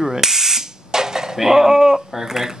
Right. Bam. Oh. Perfect.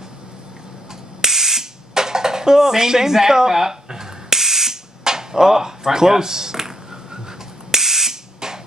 Oh, Same, exact cup. Oh, Oh, front close.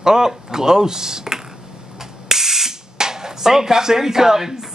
Oh, close. Same Oh, cup same three cup. times.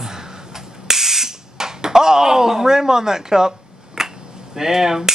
Oh, Oh. rim on that cup. Damn.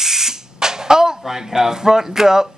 Oh, Front cup. front cup.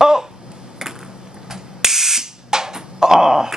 Oh. Oh.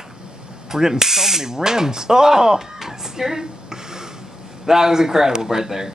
We're getting so many rims. Oh. Scared. That was incredible right there.